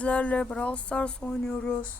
sizlerle Brawl Stars oynuyoruz.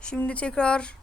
Şimdi tekrar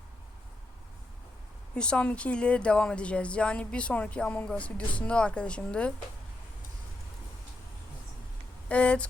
Hüsam 2 ile devam edeceğiz. Yani bir sonraki Among Us videosunda arkadaşımdı. Evet,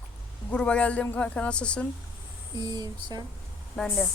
gruba geldim kanka nasılsın? İyiyim sen. Ben de.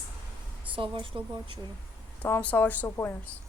Savaş topu açıyorum. Tamam savaş topu oynarız.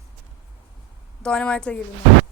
Dynamite'la girdim. ben.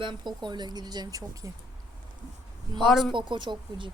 Ben Poco ile gideceğim çok iyi. Max Harbi- Poco çok gıcık.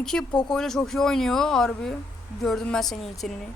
2 Poco ile çok iyi oynuyor harbi. Gördüm ben senin yeteneğini.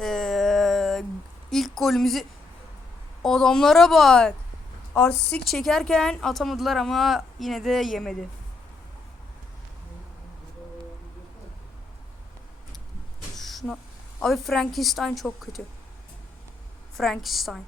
Ee, ilk golümüzü adamlara bak. Artistik çekerken atamadılar ama yine de yemedi. Abi Frankenstein çok kötü. Frankenstein.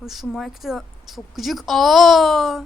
Abi şu Mike de çok gıcık. Aa!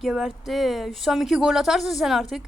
Gebertti. Hüsam iki gol atarsın sen artık.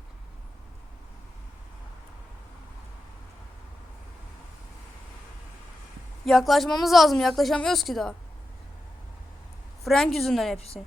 Yaklaşmamız lazım. Yaklaşamıyoruz ki daha. Frank yüzünden hepsi.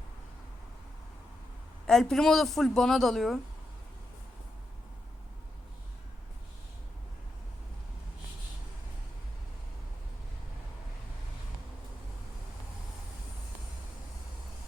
El Primo da full bana dalıyor.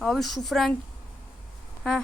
Abi şu Frank. Heh.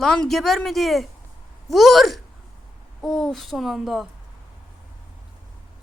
Lan gebermedi. Vur. Of son anda.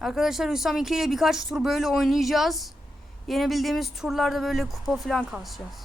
Arkadaşlar Hüsam 2 ile birkaç tur böyle oynayacağız. Yenebildiğimiz turlarda böyle kupa falan kasacağız.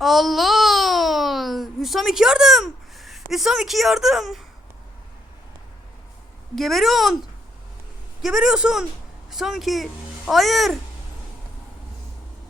Allah! Hüsam 2 yardım! Hüsam 2 yardım! Geberiyorsun! Geberiyorsun! Hüsam 2! Hayır!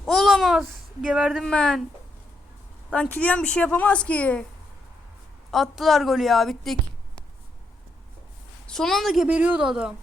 Olamaz! Geberdim ben. Lan Kylian bir şey yapamaz ki. Attılar golü ya bittik. Son anda geberiyordu adam.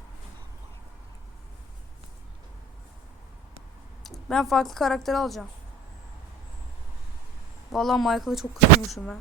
Ben farklı karakter alacağım. Vallahi Michael'ı çok kötüymüşüm ben.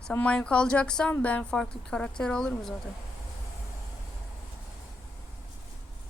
Sen Michael alacaksan ben farklı karakter alırım zaten.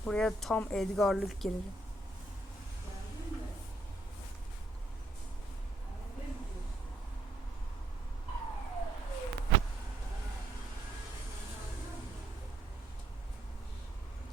Buraya tam Edgar'lık gelelim.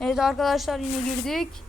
Evet arkadaşlar yine girdik.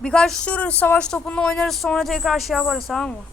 Birkaç tur savaş topunda oynarız sonra tekrar şey yaparız tamam mı?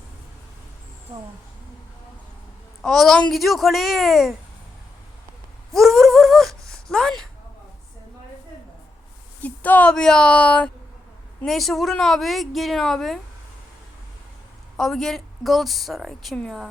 Tamam. Adam gidiyor kaleye. Vur vur vur vur. Lan. Gitti abi ya. Neyse vurun abi. Gelin abi. Abi gel Galatasaray kim ya?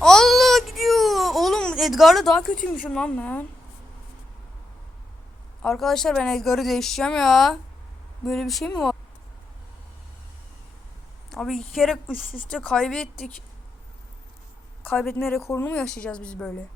Allah gidiyor. Oğlum Edgar'la daha kötüymüşüm lan ben. Arkadaşlar ben Edgar'ı değişeceğim ya. Böyle bir şey mi var? Abi iki kere üst üste kaybettik. Kaybetme rekorunu mu yaşayacağız biz böyle?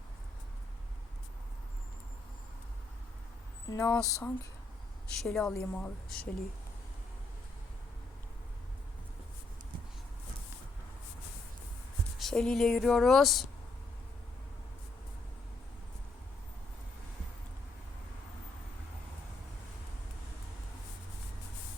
Ne alsam ki? Şeli alayım abi. Şeli. Şeli ile yürüyoruz.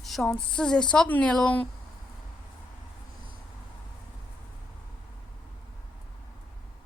Şanssız hesap ne lan?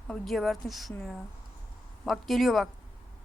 Abi gebertin şunu ya. Bak geliyor bak.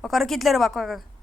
Bak hareketlere bak bak. bak.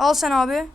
Al sen abi.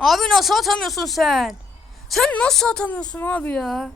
Abi nasıl atamıyorsun sen? Sen nasıl atamıyorsun abi ya?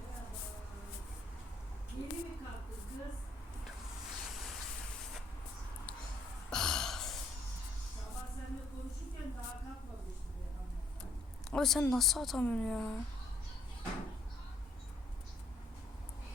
Abi sen nasıl atamıyorsun ya?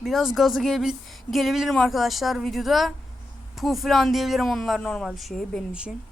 Biraz gazı gelebil gelebilirim arkadaşlar videoda. Pu falan diyebilirim onlar normal bir şey benim için.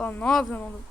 Lan ne yapıyorsun oğlum?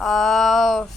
Of.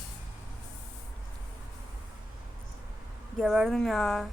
Geberdim ya.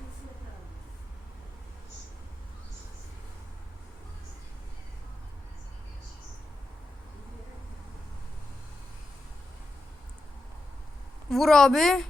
Vur abi.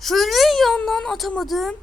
Şöyle yandan atamadım.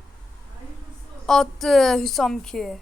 Attı Hüsam ki.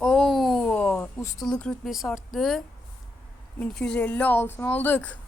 Oo, ustalık rütbesi arttı. 1250 altın aldık.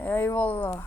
Eyvallah.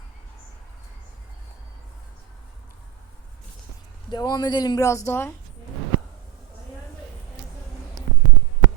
Devam edelim biraz daha.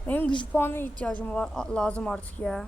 Benim güç puanına ihtiyacım var lazım artık ya.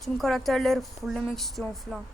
Tüm karakterleri fulllemek istiyorum falan.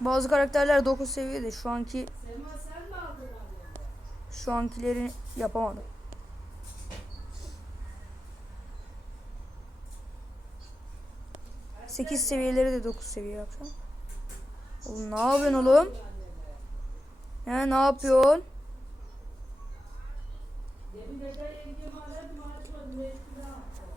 Bazı karakterler 9 seviyede. Şu anki şu ankileri yapamadım. Sekiz seviyeleri de 9 seviye yapacağım. Oğlum ne yapıyorsun oğlum? He ne yapıyorsun?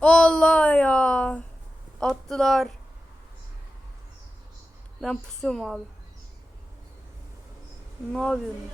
Allah ya. Attılar. Ben pusuyorum abi. Ne yapıyorsunuz?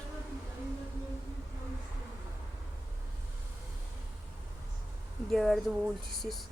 Geverdi bu ultisiz.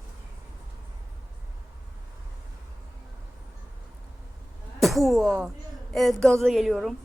Puh. Evet gaza geliyorum.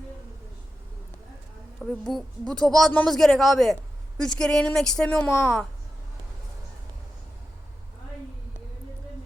Abi bu bu topu atmamız gerek abi. Üç kere yenilmek istemiyorum ha.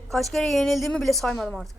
Kaç kere yenildiğimi bile saymadım artık.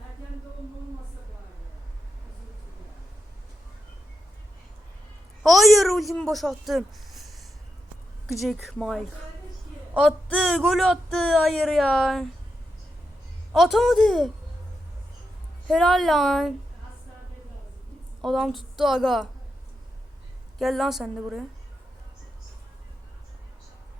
Hayır ultimi boşalttım. Gıcık Mike. Attı, gol attı. Hayır ya. Atamadı. Helal lan. Adam tuttu aga. Gel lan sen de buraya.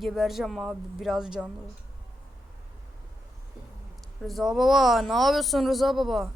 Gebereceğim abi biraz canlı. Rıza baba ne yapıyorsun Rıza baba?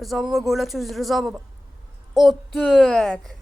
Rıza baba gol atıyoruz Rıza baba. Attık.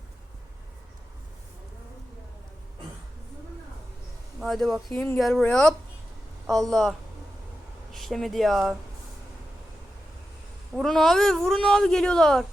Hadi bakayım gel buraya. Allah. İşlemedi ya. Vurun abi vurun abi geliyorlar.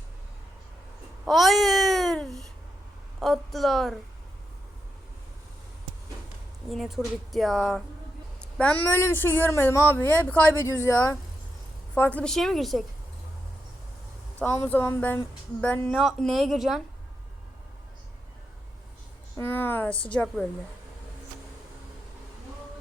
Hayır. Attılar. Yine tur bitti ya. Ben böyle bir şey görmedim abi ya. Kaybediyoruz ya. Farklı bir şeye mi girsek? Tamam o zaman ben ben ne, neye gireceğim? Ha, sıcak bölge.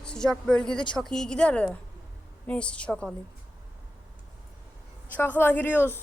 Sıcak bölgede çak iyi gider de. Neyse çak alayım. Çakla giriyoruz.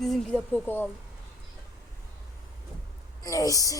Bizimki de poko aldı. Neyse.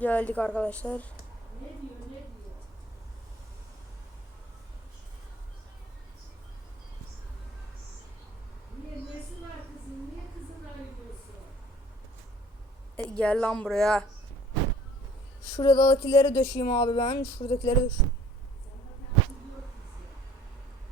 Geldik arkadaşlar. E, gel lan buraya. Şuradakileri döşeyim abi ben. Şuradakileri döş.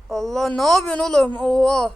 Allah ne yapıyorsun oğlum? Oha.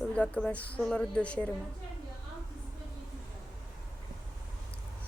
Bir dakika ben şuraları döşerim.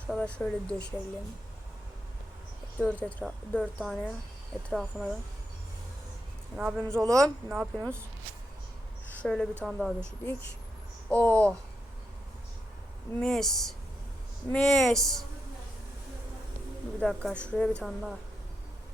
Şuraları şöyle döşeyelim. Dört etra dört tane etrafına da. Ne yapıyorsunuz oğlum? Ne yapıyorsunuz? Şöyle bir tane daha döşedik. Oh. Mis. Mis. Bir dakika şuraya bir tane daha.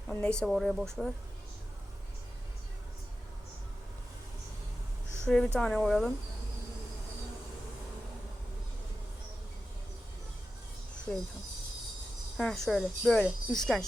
Ha, Neyse oraya boş ver. Şuraya bir tane koyalım. Şuraya bir tane. Heh şöyle böyle üçgen.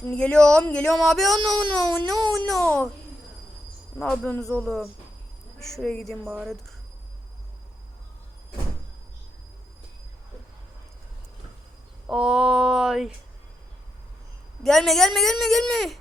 Şimdi geliyorum geliyorum abi no no no no. Ne yapıyorsunuz oğlum? Şuraya gideyim bari dur. Ay. Gelme gelme gelme gelme.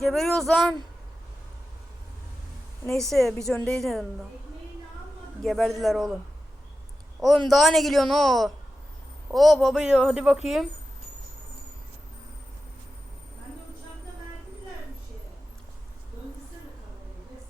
Geberiyoruz lan. Neyse biz öndeyiz en. Geberdiler oğlum. Oğlum daha ne geliyorsun o? Oo baba hadi bakayım.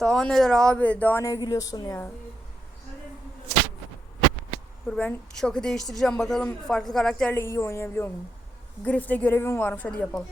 Daha neler abi? Daha ne gülüyorsun ya? Dur ben şoku değiştireceğim bakalım farklı karakterle iyi oynayabiliyor muyum? Griff'te görevim varmış hadi yapalım.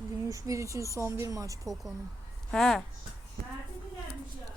Gümüş bir için son bir maç Poco'nun. He.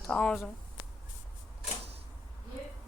Tamam o zaman.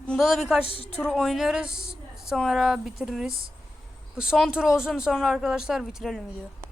Bunda da birkaç tur oynuyoruz. Sonra bitiririz. Bu son tur olsun sonra arkadaşlar bitirelim video.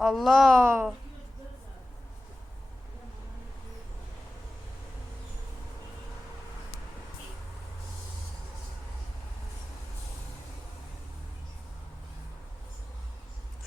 Allah.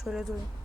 Şöyle durayım.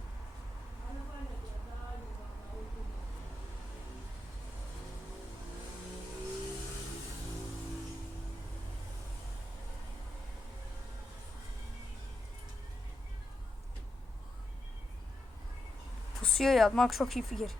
Pusuya yatmak çok iyi fikir.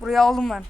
Buraya aldım ben.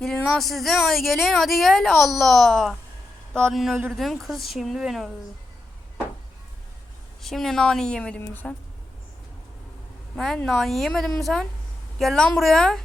Gelin lan siz de hadi gelin hadi gel Allah. Daha dün öldürdüğüm kız şimdi beni öldürdü. Şimdi nane yemedin mi sen? Ben nane yemedin mi sen? Gel lan buraya.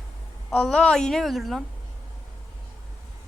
Allah yine öldür lan.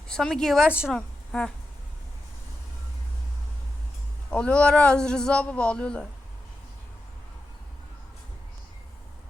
Sami ver şunu. Heh. Alıyorlar ha Rıza baba alıyorlar.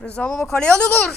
Rıza baba kaleye alıyorlar.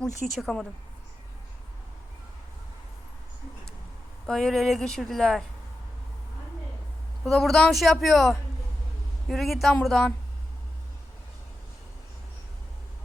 Ultiyi çakamadım. Dayır ele geçirdiler. Bu da buradan bir şey yapıyor. Yürü git lan buradan.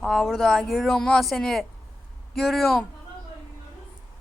Aa burada görüyorum lan seni. Görüyorum.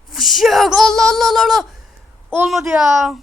Fışık Allah Allah Allah Allah. Olmadı ya.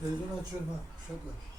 Telefonu açıyorum ha. Şaka.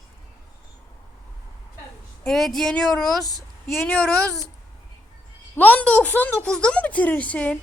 Evet yeniyoruz. Yeniyoruz. Lan 99'da mı bitirirsin?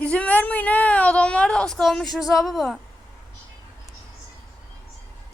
İzin vermeyin he. Adamlar da az kalmış Rıza baba.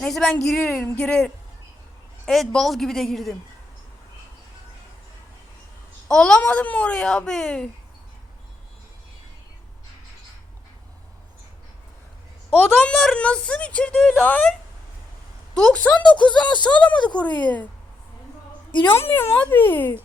Neyse ben girerim girer. Evet bal gibi de girdim. Alamadım mı orayı abi? Adamlar nasıl bitirdi lan? 99'da nasıl alamadık orayı? İnanmıyorum abi.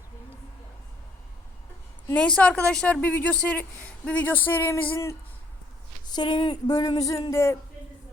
Neyse arkadaşlar bir video seri bir video serimizin seri bölümümüzün de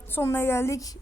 sonuna geldik.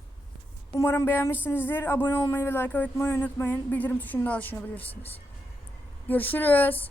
Umarım beğenmişsinizdir. Abone olmayı ve like atmayı unutmayın. Bildirim tuşunu da açabilirsiniz. Görüşürüz.